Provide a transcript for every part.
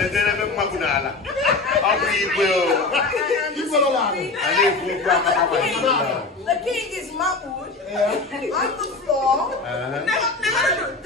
na-edere ebe mmadụ n'ala ọ bụ igwe o And this is the king. a na-ekwu okwu amaka ma The king is Mahmoud on the floor.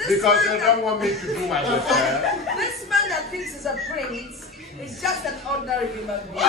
Because man they that- don't want me to do my best eh? This man that thinks he's a prince is just an ordinary human being.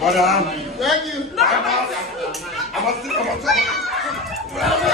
Madam, Thank you. I must I must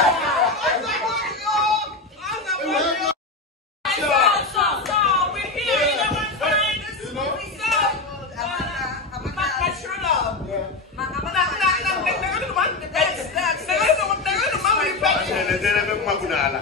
na-edere ebe mmadụ n'ala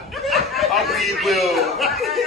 ọ bụ igwe o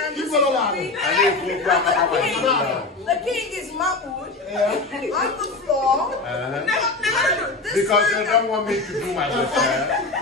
And this is the king. a na-ekwu okwu The king is Mahmoud on the floor. This because man they don't want me to do my best eh?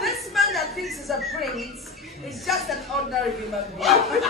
This man that thinks he's a prince is just an ordinary human being.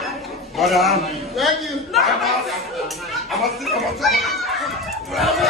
Madam, Thank you. I must I must